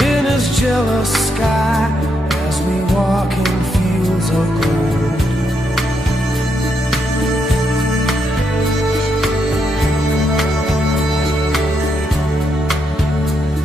in his jealous sky as we walk in fields of gold.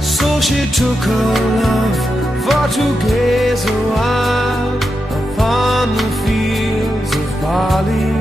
So she took her love for to gaze a while upon the fields of barley.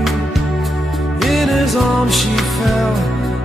In his arms she fell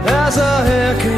as her hair came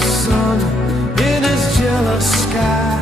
sun in his jealous sky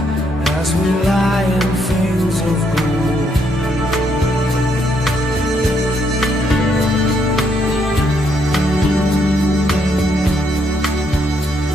as we lie in fields of gold.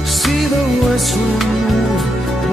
See the west move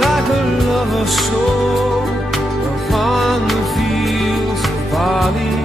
like a lover's soul upon the fields of barley.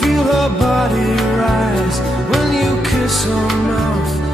Feel her body rise when you kiss her mouth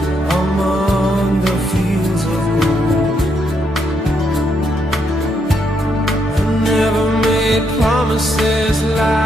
promises lightly,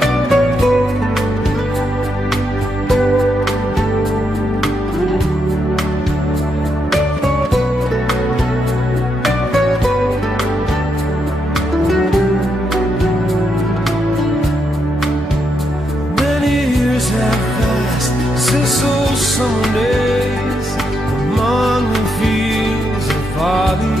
summer days among the fields of barley.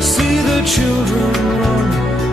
See the children run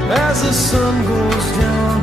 as the sun goes down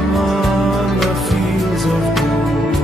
among the fields of gold.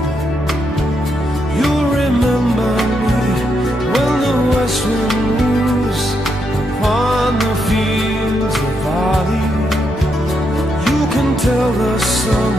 You'll remember me when the west wind moves upon the fields of barley. You can tell the sun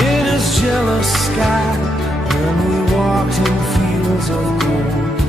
in his jealous sky when we walked in fields of gold.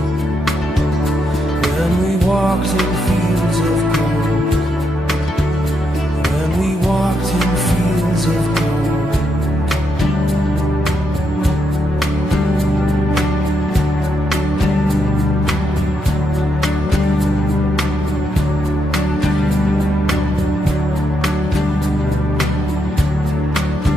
When we walked in.